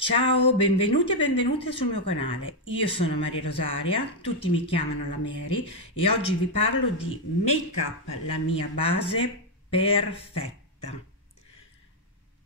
Ciao, benvenuti e benvenute sul mio canale. Io sono Maria Rosaria, tutti mi chiamano la Mary e oggi vi parlo di make up, la mia base perfetta.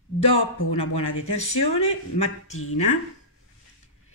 Dopo una buona detersione, mattina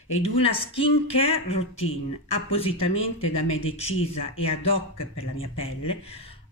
ed una skincare routine appositamente da me decisa e ad hoc per la mia pelle,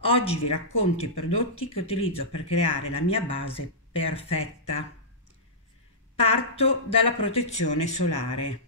oggi vi racconto i prodotti che utilizzo per creare la mia base perfetta. Parto dalla protezione solare.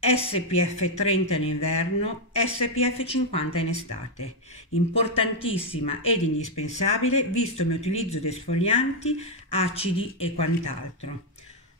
SPF 30 in inverno, SPF 50 in estate. Importantissima ed indispensabile visto il mio utilizzo di esfolianti, acidi e quant'altro.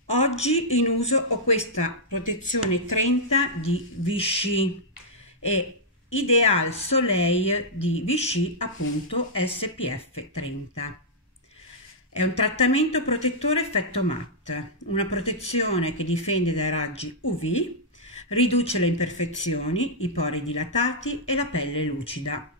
Oggi in uso ho questa protezione 30 di Vichy e Ideal Soleil di Vichy appunto SPF 30. È un trattamento protettore effetto matte, una protezione che difende dai raggi UV, riduce le imperfezioni, i pori dilatati e la pelle lucida.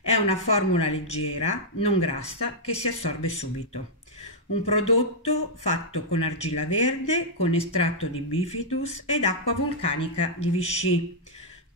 È una formula leggera, non grassa, che si assorbe subito. Un prodotto fatto con argilla verde, con estratto di bifidus ed acqua vulcanica di Vichy.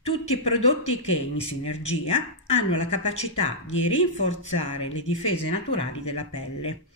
Tutti prodotti che in sinergia hanno la capacità di rinforzare le difese naturali della pelle.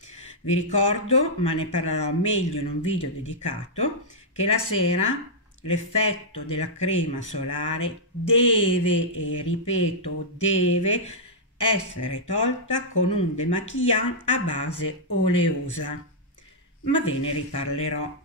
Vi ricordo, ma ne parlerò meglio in un video dedicato, che la sera l'effetto della crema solare deve, e ripeto, deve essere tolta con un demaquillant a base oleosa. Ma ve ne riparlerò.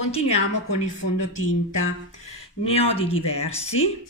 Continuiamo con il fondotinta. Ne ho di diversi,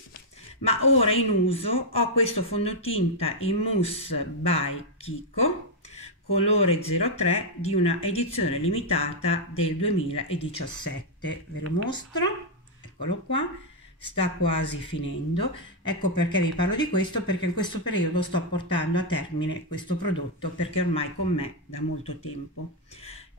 ma ora in uso ho questo fondotinta in mousse by Kiko colore 03 di una edizione limitata del 2017 ve lo mostro? Eccolo qua. Sta quasi finendo. Ecco perché vi parlo di questo perché in questo periodo sto portando a termine questo prodotto perché ormai con me da molto tempo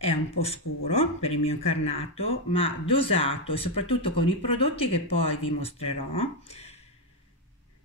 è un po' scuro per il mio incarnato ma dosato e soprattutto con i prodotti che poi vi mostrerò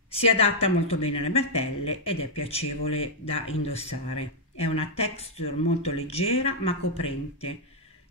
si adatta molto bene alla mia pelle ed è piacevole da indossare è una texture molto leggera ma coprente.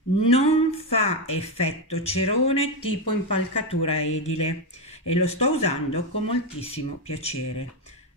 Non fa effetto cerone tipo impalcatura edile e lo sto usando con moltissimo piacere,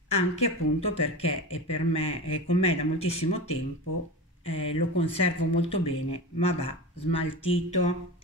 anche appunto perché è per me è con me da moltissimo tempo, eh, lo conservo molto bene, ma va smaltito.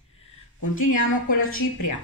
Continuiamo con la cipria.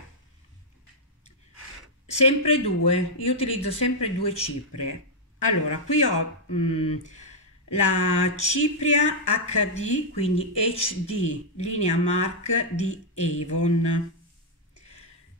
Sempre due, io utilizzo sempre due ciprie. Allora, qui ho mh, mm, la Cipria HD, quindi HD, linea Mark di Avon.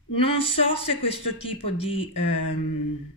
Non so se questo tipo di um,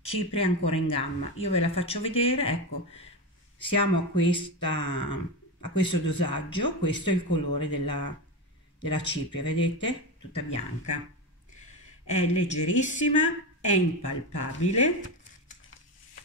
cipria è ancora in gamma, io ve la faccio vedere, ecco, siamo a, questa, a questo dosaggio, questo è il colore della, della cipria, vedete? Tutta bianca. È leggerissima, è impalpabile,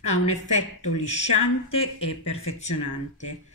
ha un effetto lisciante e perfezionante.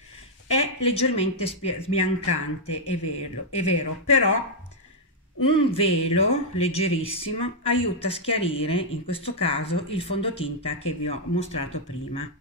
È leggermente sbiancante, è vero, è vero, però un velo leggerissimo aiuta a schiarire, in questo caso, il fondotinta che vi ho mostrato prima.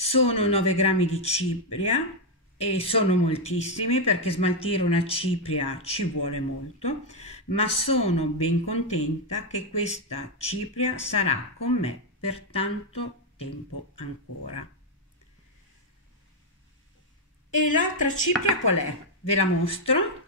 Sono 9 grammi di cipria e sono moltissimi perché smaltire una cipria ci vuole molto, ma sono ben contenta che questa cipria sarà con me per tanto tempo ancora. E l'altra cipria qual è? Ve la mostro.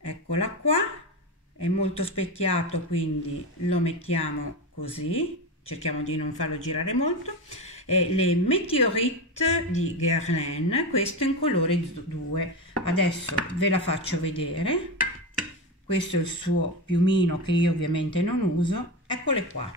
Eccola qua. È molto specchiato, quindi lo mettiamo così. Cerchiamo di non farlo girare molto. E le Meteorite di Guerlain, questo in colore 2. Adesso ve la faccio vedere. Questo è il suo piumino che io ovviamente non uso. Eccole qua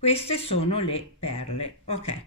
queste sono le perle, ok?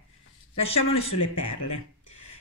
Lasciamole sulle perle.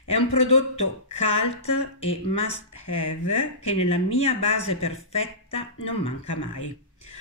È un prodotto cult e must have che nella mia base perfetta non manca mai.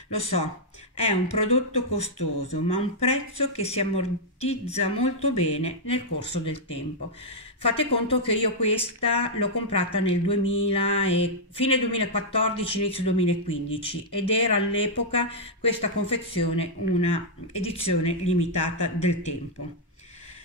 Lo so, è un prodotto costoso, ma un prezzo che si ammortizza molto bene nel corso del tempo. Fate conto che io questa l'ho comprata nel 2000 e fine 2014, inizio 2015 ed era all'epoca questa confezione una edizione limitata del tempo.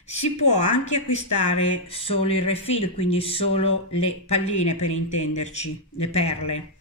Si può anche acquistare solo il refill, quindi solo le palline per intenderci, le perle.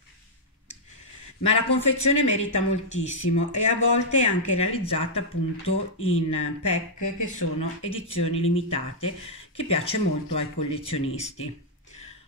Ma la confezione merita moltissimo e a volte è anche realizzata appunto in pack che sono edizioni limitate che piace molto ai collezionisti.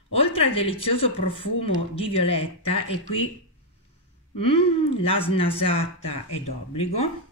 Oltre al delizioso profumo di violetta e qui mm, la snasata è d'obbligo,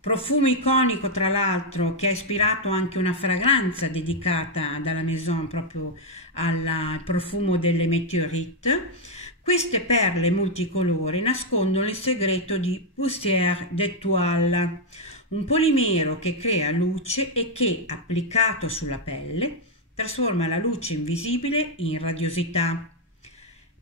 Profumo iconico, tra l'altro, che ha ispirato anche una fragranza dedicata dalla Maison proprio al profumo delle Meteorite. Queste perle multicolori nascondono il segreto di Poussière d'étoile, un polimero che crea luce e che, applicato sulla pelle, trasforma la luce invisibile in radiosità.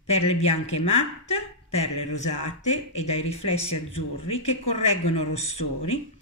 Perle bianche matte, perle rosate e dai riflessi azzurri che correggono rossori,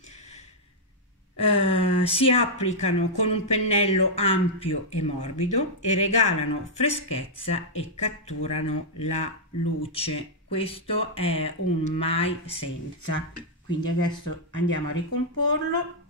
eh, si applicano con un pennello ampio e morbido e regalano freschezza e catturano la luce. Questo è un mai senza. Quindi adesso andiamo a ricomporlo.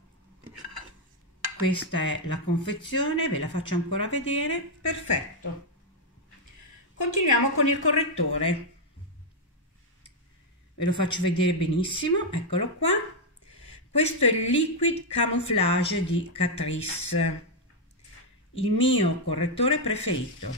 Questa è la confezione, ve la faccio ancora vedere. Perfetto. Continuiamo con il correttore ve lo faccio vedere benissimo eccolo qua questo è il liquid camouflage di Catrice il mio correttore preferito.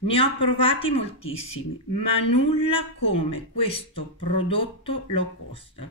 Ne ho provati moltissimi ma nulla come questo prodotto low cost.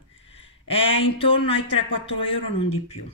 È intorno ai 3-4 euro non di più.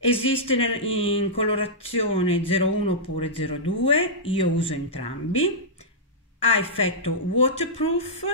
Esiste in colorazione 01 oppure 02 io uso entrambi. Ha effetto waterproof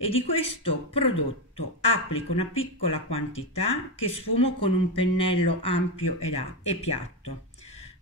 e di questo prodotto applico una piccola quantità che sfumo con un pennello ampio e, piatto.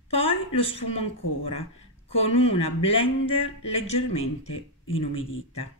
Poi lo sfumo ancora con una blender leggermente inumidita.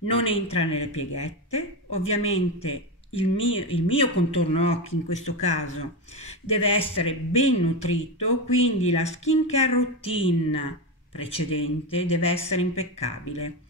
Non entra nelle pieghette, ovviamente il mio, il mio, contorno occhi in questo caso deve essere ben nutrito, quindi la skincare routine precedente deve essere impeccabile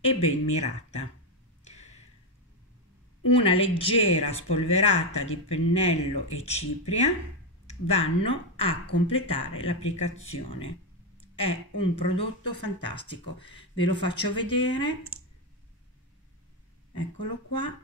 e ben mirata una leggera spolverata di pennello e cipria vanno a completare l'applicazione. È un prodotto fantastico, ve lo faccio vedere. Eccolo qua.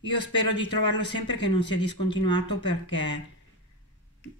Io spero di trovarlo sempre che non sia discontinuato perché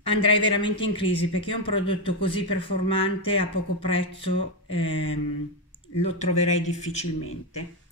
andrei veramente in crisi perché un prodotto così performante a poco prezzo ehm, lo troverei difficilmente.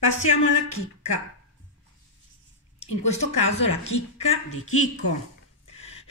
Passiamo alla chicca. In questo caso la chicca di Kiko.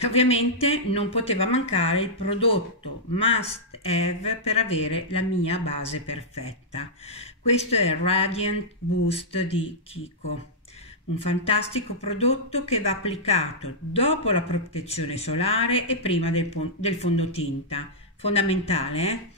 Ovviamente non poteva mancare il prodotto must have per avere la mia base perfetta. Questo è il Radiant Boost di Kiko. Un fantastico prodotto che va applicato dopo la protezione solare e prima del, del fondotinta. Fondamentale, eh?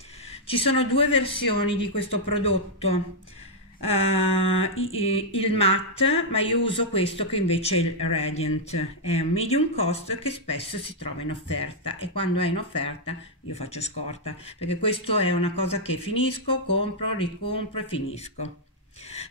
Ci sono due versioni di questo prodotto uh, il matte ma io uso questo che invece è il radiant. È un medium cost che spesso si trova in offerta e quando è in offerta io faccio scorta perché questo è una cosa che finisco compro ricompro e finisco.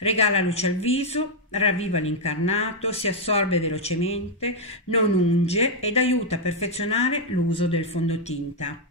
Regala luce al viso ravviva l'incarnato si assorbe velocemente non unge ed aiuta a perfezionare l'uso del fondotinta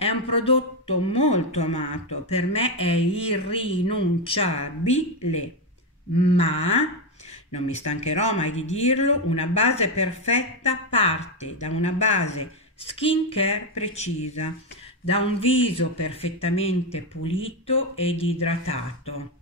è un prodotto molto amato, per me è irrinunciabile, ma non mi stancherò mai di dirlo, una base perfetta parte da una base skincare precisa, da un viso perfettamente pulito ed idratato.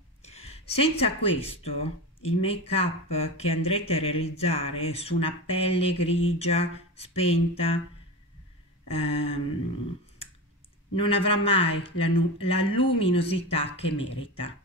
Senza questo, il make up che andrete a realizzare su una pelle grigia, spenta, ehm, non avrà mai la, la luminosità che merita.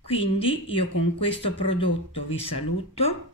Quindi io con questo prodotto vi saluto,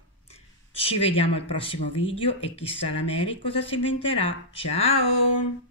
ci vediamo al prossimo video e chissà la Mary cosa si inventerà. Ciao!